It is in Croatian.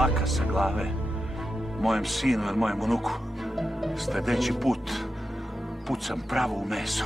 dlaka sa glave mojem sinu ili mojem unuku. Sljedeći put pucam pravo u meso.